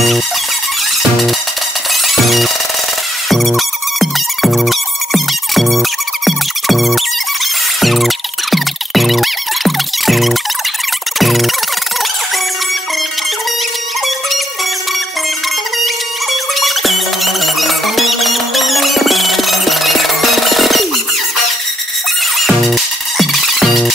Bye.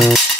you